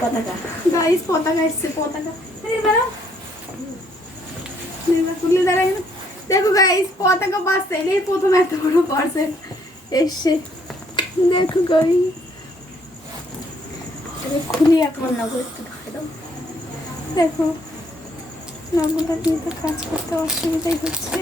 পতাকা। গাইস পতাকা এসছে পতাকা। দাঁড়াই দেখো গাইস পতাকা পার্সেল এই প্রথম এত বড় পার্সেল এসছে। দেখো গাইস খুলি এখন নগর একটু ঢুকে দাও। দেখো তো কাজ করতে অসুবিধাই হচ্ছে।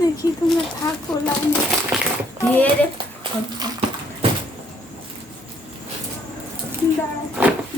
দেখি তোমরা থাকো লাইনে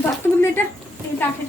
ধরতে বললে এটা? এই কাঠে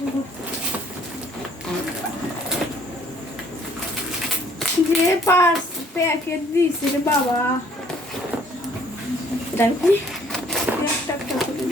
যে পার্স প্যাকেট দিয়েছে রে বাবা? একটা একটা করে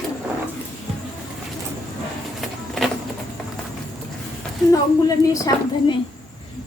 নখগুলো নিয়ে সাবধানে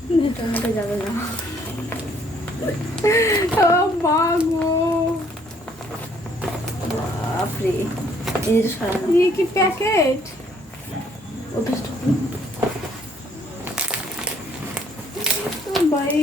ভেতর যাবে না। মা গো। বাপরে। এই যে সরানো ইয়ে কি প্যাকেট? ওটা ভাই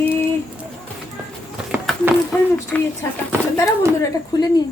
মাথায় নষ্ট হয়ে ছাতা দাঁড়া বন্ধুরা এটা খুলে নিয়ে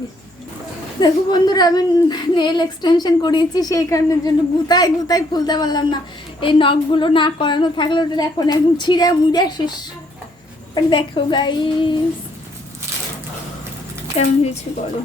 দেখো বন্ধুরা আমি নেল এক্সটেনশন করিয়েছি সেই কারণের জন্য গুতায় গুতায় খুলতে পারলাম না। এই নখগুলো না করানো থাকলে ওটা এখন একদম ছিঁড়ে মুড়ে শেষ। আর দেখো গাইস কেমন হয়েছে বলো।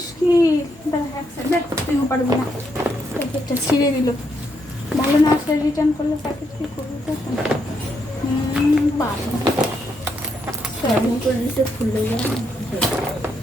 মুশকিল। তুইও পারবি না। প্যাকেটটা ছিঁড়ে দিল। ভালো না আসলে রিটার্ন করলে প্যাকেট কি করব তখন যায়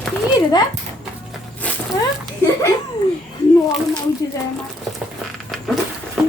কি রে দেখ। হ্যাঁ? নখ না উঠে যায় আমার।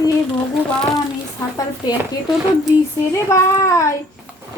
রে ভগবান এই সাঁতার প্যাকেটও তো দিছে রে ভাই।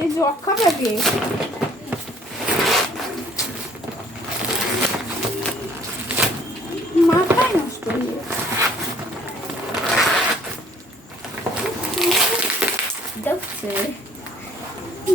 এই যক্ষা প্যাকেট মাথায় নষ্ট হয়ে গেছে। দেখছে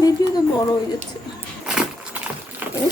ভিডিও তো বড় হয়ে যাচ্ছে।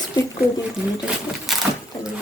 স্পিড করে দিয়ে ঘুমিয়ে তাহলে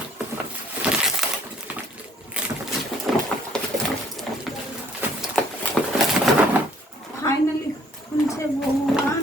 ফাইনালি খুলছে ভগবান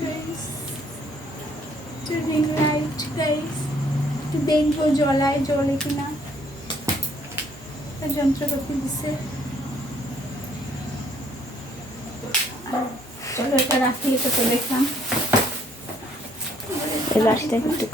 Guys, to ring light. একটু দেখব জলায় জলে কিনা যন্ত্রপাতি দিছে চলো এটা রাখি দেখলাম এই বাসটা একটু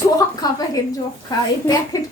জখা প্যাকেট জখা এই প্যাকেট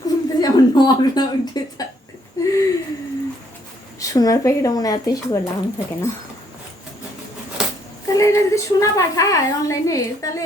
যেমন নগলা উঠে যায় সোনার প্যাকেটে মনে এতই সুগার লাগানো থাকে না। তাহলে এটা যদি সোনা পাঠায় অনলাইনে তাহলে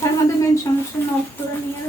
তার মধ্যে মেন সমস্যা নখ করে নিয়ে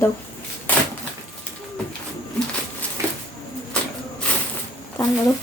দাও। তার মধ্যে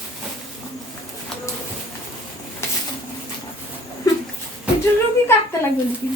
কি কাটতে লাগবে নাকি?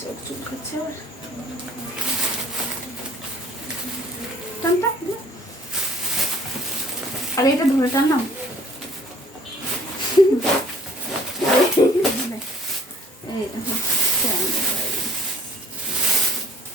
চোখ চুপ এটা ধরে টান টান।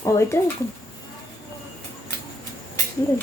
ও এটাই তো সুন্দর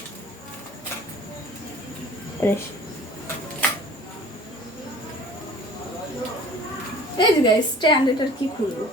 এই যে গাইস স্ট্যান্ড এটার কি খুলবো?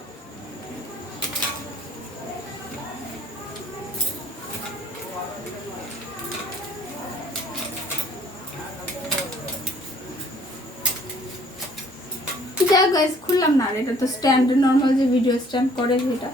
যা গাইস খুললাম না এটা তো স্ট্যান্ড নর্মাল যে ভিডিও স্ট্যান্ড করে যেটা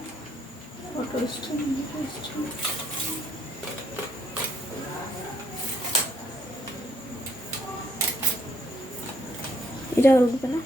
ফটো স্ট্যান্ড এটা উঠবে না?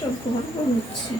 চোদ্দ হচ্ছে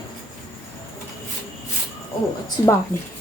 ও আচ্ছা। বাবারে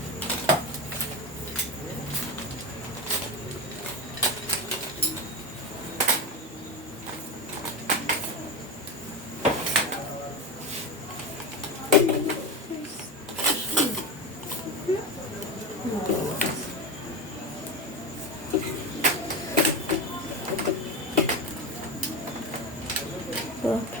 বাপরে।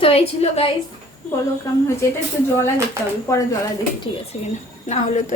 তো এই ছিল গাইস বলো কেমন হয়েছে এটা একটু জলা দেখতে হবে পরে জলা দেখি ঠিক আছে কিনা না হলে তো।